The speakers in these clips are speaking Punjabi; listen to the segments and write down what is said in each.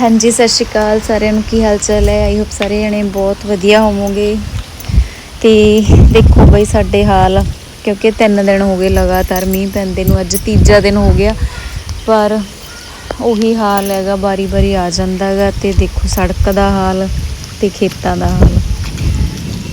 ਹਾਂਜੀ, ਸਤਿ ਸ਼੍ਰੀ ਅਕਾਲ ਸਾਰਿਆਂ ਨੂੰ। ਕੀ ਹਾਲ ਚਾਲ ਹੈ? ਆਈ ਹੋਪ ਸਾਰੇ ਜਣੇ ਬਹੁਤ ਵਧੀਆ ਹੋਵੋਗੇ। ਤੇ ਦੇਖੋ ਬਈ ਸਾਡੇ ਹਾਲ, ਕਿਉਂਕਿ ਤਿੰਨ ਦਿਨ ਹੋ ਗਏ ਲਗਾਤਾਰ ਮੀਂਹ ਪੈਂਦੇ ਨੂੰ, ਅੱਜ ਤੀਜਾ ਦਿਨ ਹੋ ਗਿਆ। ਪਰ ਉਹੀ ਹਾਲ ਹੈਗਾ, ਬਾਰੀ-ਬਾਰੀ ਆ ਜਾਂਦਾ ਹੈਗਾ ਤੇ ਦੇਖੋ ਸੜਕ ਦਾ ਹਾਲ ਤੇ ਖੇਤਾਂ ਦਾ ਹਾਲ।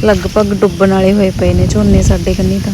ਲਗਭਗ ਡੁੱਬਣ ਵਾਲੇ ਹੋਏ ਪਏ ਨੇ ਝੋਨੇ ਸਾਡੇ ਕੰਨੀ ਤਾਂ।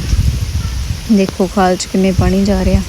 ਦੇਖੋ ਖਾਲ ਚ ਕਿੰਨੇ ਪਾਣੀ ਜਾ ਰਿਹਾ।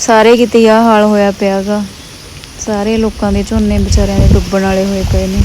ਸਾਰੇ ਕਿਤੇ ਆਹ ਹਾਲ ਹੋਇਆ ਪਿਆਗਾ ਸਾਰੇ ਲੋਕਾਂ ਦੇ ਝੋਨੇ ਵਿਚਾਰਿਆਂ ਦੇ ਡੁੱਬਣ ਵਾਲੇ ਹੋਏ ਪਏ ਨੇ।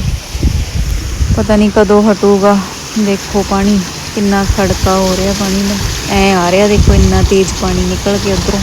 ਪਤਾ ਨਹੀਂ ਕਦੋਂ ਹਟੂਗਾ। ਦੇਖੋ ਪਾਣੀ, ਕਿੰਨਾ ਖੜਕਾ ਹੋ ਰਿਹਾ ਪਾਣੀ ਦਾ। ਐ ਆ ਰਿਹਾ, ਦੇਖੋ ਇੰਨਾ ਤੇਜ਼ ਪਾਣੀ ਨਿਕਲ ਕੇ ਉਧਰੋਂ।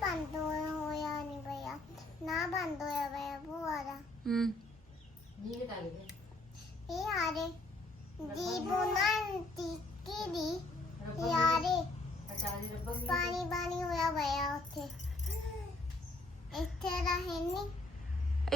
ਬੰਦ ਹੋਇਆ ਨਹੀਂ ਭਈਆ ਨਾ ਬੰਦ ਹੋਇਆ ਭਈਆ ਭੂਆ ਦਾ। ਹੂੰ। ਇਹ ਆ ਰੇ ਦੀ ਬੋਨਾ ਟਿੱਕੀ ਦੀ ਯਾਰੇ ਪਾਣੀ ਪਾਣੀ ਹੋਇਆ ਹੋਇਆ ਉੱਥੇ ਇੱਥੇ ਦਾ ਹੈ ਨਹੀਂ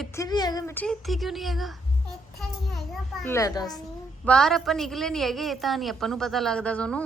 ਇੱਥੇ ਵੀ ਹੈਗਾ ਮਿੱਠੇ ਇੱਥੇ ਕਿਉਂ ਨਹੀਂ ਹੈਗਾ? ਇੱਥੇ ਨਹੀਂ ਹੈਗਾ ਪਾਣੀ ਲੈ ਦੱਸ। ਪਾਣੀ। ਬਾਹਰ ਆਪਾਂ ਨਿਕਲੇ ਨਹੀਂ ਹੈਗੇ ਤਾਂ ਨਹੀਂ ਆਪਾਂ ਨੂੰ ਪਤਾ ਲੱਗਦਾ ਤੁਹਾਨੂੰ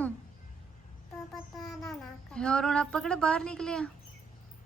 ਤਾਂ ਪਤਾ ਨਾ ਨਾ ਕਰ ਹੋਰ ਹੁਣ ਆਪਾਂ ਕਿਹੜਾ ਬਾਹਰ ਨਿਕਲੇ ਆ?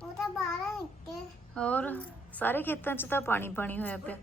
ਉਹ ਤਾਂ ਬਾਹਰ ਨਿਕਲ ਹੋਰ ਸਾਰੇ ਖੇਤਾਂ 'ਚ ਤਾਂ ਪਾਣੀ ਪਾਣੀ ਹੋਇਆ ਪਿਆ।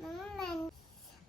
ਮੰਮਾ ਮੈਂ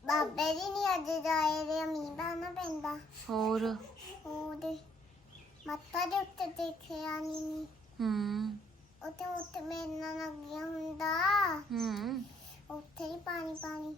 ਬਾਬੇ ਦੀ ਨਹੀਂ ਅੱਜ ਜਾਏ ਦੇ ਮੀਂਹ ਬਾਣਾ ਪੈਂਦਾ। ਹੋਰ? ਉਹਦੇ ਮੱਤਾ ਦੇ ਉੱਤੇ ਦੇਖਿਆ ਨਹੀਂ ਹੂੰ। ਉੱਤੇ ਉੱਤੇ ਮੇਰੇ ਨਾਲ ਲੱਗਿਆ ਹੁੰਦਾ ਹੂੰ ਉੱਥੇ ਹੀ ਪਾਣੀ ਪਾਣੀ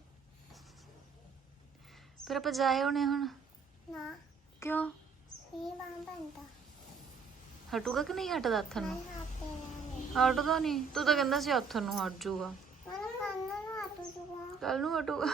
ਫਿਰ ਆਪਾਂ ਜਾਏ ਹੋਣੇ ਹੁਣ ਨਾ ਕਿਉਂ ਮੀਂਹ ਬਾਣਾ ਪੈਂਦਾ ਹਟੂਗਾ ਕਿ ਨਹੀਂ ਹਟਦਾ ਹੱਥਾਂ ਮੈਂ ਨੂੰ ਹਾਤੇ ਨਹੀਂ ਹਟਦਾ ਨਹੀਂ ਤੂੰ ਤਾਂ ਕਹਿੰਦਾ ਸੀ ਹੱਥਾਂ ਨੂੰ ਹਟ ਜਾਊਗਾ ਮੈਂ ਕੰਨਾਂ ਨੂੰ ਹੱਥ ਜੂਗਾ ਕੱਲ ਨੂੰ ਹਟੂਗਾ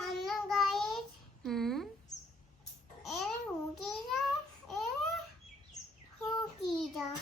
ਹੰਨਾ ਗਾਇਸ ਹੂੰ ਇਹ ਹੋ ਕੀ ਜਾ ਇਹ ਹੋ ਕੀ ਜਾ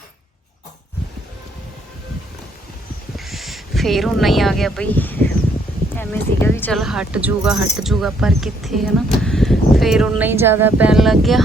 ਫੇਰ ਹੁਣ ਹੀ ਆ ਗਿਆ ਬਈ। ਐਵੇਂ ਸੀਗਾ ਵੀ ਚੱਲ ਹਟ ਜੂਗਾ ਹਟ ਜੂਗਾ, ਪਰ ਕਿੱਥੇ ਹੈ ਨਾ ਫੇਰ ਉਨਾ ਹੀ ਜ਼ਿਆਦਾ ਪੈਣ ਲੱਗ ਗਿਆ।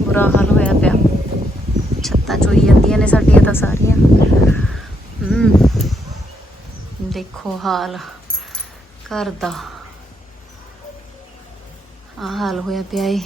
ਬੁਰਾ ਹਾਲ ਹੋਇਆ ਪਿਆ। ਛੱਤਾਂ ਚੋਈ ਜਾਂਦੀਆਂ ਨੇ ਸਾਡੀਆਂ ਤਾਂ ਸਾਰੀਆਂ। ਹੂੰ। ਦੇਖੋ ਹਾਲ। ਘਰ ਦਾ। ਆ ਹਾਲ ਹੋਇਆ ਪਿਆ ਏ।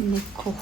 ਦੇਖੋ।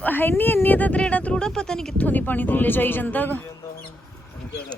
ਹੈ ਨਹੀਂ ਇੰਨੀ ਤਾਂ ਤਰੇੜਾ ਤਰੂੜਾ ਪਤਾ ਨਹੀਂ ਕਿੱਥੋਂ ਦੀ ਪਾਣੀ ਥੱਲੇ ਜਾਈ ਜਾਂਦਾਗਾ।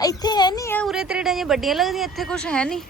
ਇੱਥੇ ਹੈ ਨਹੀਂ ਆ ਉਰੇ ਤਰੇੜਾਂ ਜਿਹੀਆਂ ਵੱਡੀਆਂ ਲੱਗਦੀਆਂ ਇੱਥੇ ਕੁਝ ਹੈ ਨਹੀਂ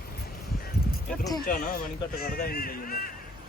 ਇਧਰੋਂ ਝਾਣਾ ਪਾਣੀ ਘੱਟ ਕੱਢਦਾ ਹੀ ਨਹੀਂ ਜਾਂਦਾ।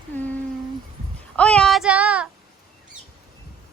ਹਮ, ਓਏ ਆ ਜਾ।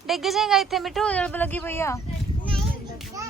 ਡਿੱਗ ਜਾਏਗਾ ਇੱਥੇ ਮਿੱਠੂ ਜਲਬ ਲੱਗੀ ਪਈ ਆ। ਨਹੀਂ ਜ਼ਿਆਦਾ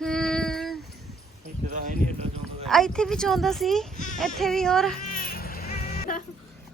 ਹੂੰ। ਇੱਥੇ ਤਾਂ ਹੈ ਨਹੀਂ ਏਡਾ ਚੌਂਦਾ ਆ ਇੱਥੇ ਵੀ ਚਾਹੁੰਦਾ ਸੀ ਇੱਥੇ ਵੀ ਹੋਰ।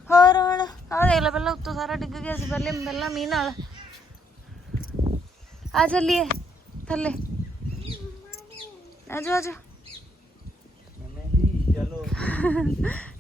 ਹੋਰ ਹੁਣ ਆ ਦੇਖ ਲੈ ਪਹਿਲਾਂ ਉੱਤੋਂ ਸਾਰਾ ਡਿੱਗ ਗਿਆ ਸੀ ਪਹਿਲੇ ਪਹਿਲਾਂ ਮੀਂਹ ਨਾਲ। ਆ ਚੱਲੀਏ ਥੱਲੇ। ਆਜੋ ਆਜੋ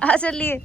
ਆ ਚੱਲੀਏ।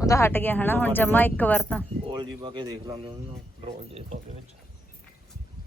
ਉਹ ਤਾਂ ਹਟ ਗਿਆ ਹਨਾ ਹੁਣ ਜਮਾ ਇੱਕ ਵਾਰ ਤਾਂ। ਕੋਲ ਜੀ ਪਾ ਕੇ ਦੇਖ ਲਾਂਗੇ ਉਹਨੂੰ ਰੋਲ ਦੇ ਪਾ ਕੇ ਵਿੱਚ।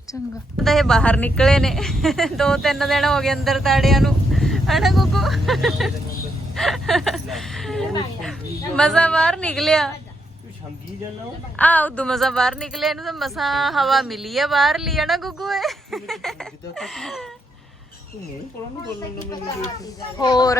ਚੰਗਾ। ਤਾਂ ਇਹ ਬਾਹਰ ਨਿਕਲੇ ਨੇ। ਦੋ ਤਿੰਨ ਦਿਨ ਹੋ ਗਏ ਅੰਦਰ ਤਾੜਿਆਂ ਨੂੰ। ਹਨਾ ਗੁੱਗੂ ਮਜ਼ਾ ਬਾਹਰ ਨਿਕਲਿਆ। ਆ ਉਦੋਂ ਮਜ਼ਾ ਬਾਹਰ ਨਿਕਲਿਆ ਇਹਨੂੰ ਤਾਂ ਮਸਾ ਹਵਾ ਮਿਲੀ ਆ ਬਾਹਰ ਲਈ ਆ ਨਾ ਗੁੱਗੂ ਏ ਹੋਰ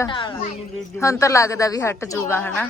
ਹੁਣ ਤਾਂ ਲੱਗਦਾ ਵੀ ਹਟ ਜਾਊਗਾ ਹਨਾ?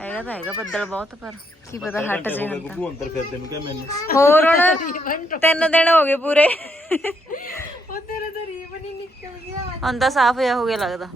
ਹੈਗਾ ਤਾਂ ਹੈਗਾ ਬੱਦਲ ਬਹੁਤ ਪਰ ਕੀ ਪਤਾ ਹਟ ਜੇ ਹੁਣ ਤਾਂ। ਗੁੱਗੂ ਅੰਦਰ ਫਿਰਦੇ ਨੂੰ ਕਿਹਾ ਮੈਨੂੰ। ਹੋਰ ਹੁਣ ਤਿੰਨ ਦਿਨ ਹੋ ਗਏ ਪੂਰੇ। ਉਹ ਤੇਰੇ ਤਾਂ ਰੀਬ ਨਹੀਂ ਨਿਕਲ ਗਿਆ। ਹੁਣ ਤਾਂ ਸਾਫ਼ ਹੋਇਆ ਹੋ ਗਿਆ ਲੱਗਦਾ।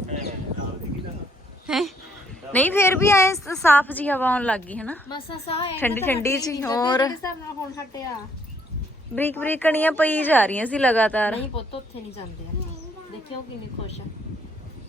ਹੈ? ਨਹੀਂ ਫੇਰ ਵੀ ਆਏ ਸਾਫ਼ ਜੀ ਹਵਾ ਆਉਣ ਲੱਗ ਗਈ ਹਨਾ? ਮਸਾ ਸਾਹ ਠੰਡੀ ਠੰਡੀ ਜੀ ਹੋਰ। ਹੁਣ ਹਟਿਆ? ਬਰੀਕ ਬਰੀਕ ਕਣੀਆਂ ਪਈ ਜਾ ਰਹੀਆਂ ਸੀ ਲਗਾਤਾਰ। ਨਹੀਂ ਪੁੱਤ ਉੱਥੇ ਨਹੀਂ ਜਾਂਦੇ ਦੇਖਿਓ ਕਿੰਨੀ ਖੁਸ਼ ਆ।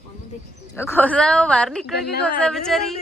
ਉਹਨੂੰ ਦੇਖ। ਖੋਸਾ ਉਹ ਬਾਹਰ ਨਿਕਲ ਕੇ ਖੋਸਾ ਵਿਚਾਰੀ।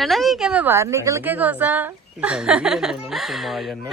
ਹਨਾ ਵੀ ਕਿਵੇਂ ਬਾਹਰ ਨਿਕਲ ਕੇ ਖੋਸਾ? ਤੂੰ ਸਮਝ ਵੀ ਲੈਣਾ ਉਹਨਾਂ ਨੂੰ ਸ਼ਰਮਾ ਜਾਂਦਾ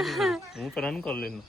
ਮੂੰਹ ਪਰਾਂ ਨੂੰ ਕਰ ਲੈਣਾ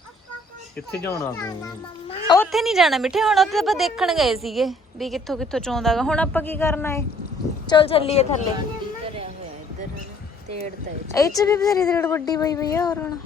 ਕਿੱਥੇ ਜਾਣਾ ਤੂੰ? ਉੱਥੇ ਨਹੀਂ ਜਾਣਾ ਮਿੱਠੇ ਹੁਣ ਉੱਥੇ ਆਪਾਂ ਦੇਖਣ ਗਏ ਸੀਗੇ ਵੀ ਕਿੱਥੋਂ ਕਿੱਥੋਂ ਚੋਂਦਾਗਾ ਹੁਣ ਆਪਾਂ ਕੀ ਕਰਨਾ ਏ? ਚਲ ਚੱਲੀਏ ਥੱਲੇ। ਧਰਿਆ ਹੋਇਆ ਇੱਧਰ ਹਨਾ ਤੇੜਦਾ ਇਹ ਚ ਵੀ ਬਥੇਰੀ ਦੇੜ ਵੱਡੀ ਪਈ ਪਈ ਆ ਹੋਰ ਹੁਣ।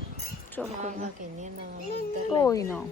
ਚਲ ਕੋਈ ਆ ਕਹਿੰਦੀ ਆ ਨਾ ਇੱਧਰ ਕੋਈ ਨਾ।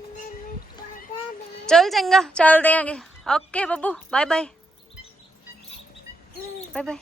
ਚਲ ਚੰਗਾ, ਚੱਲਦੇ ਆਂਗੇ। Okay Babbu bye bye bye bye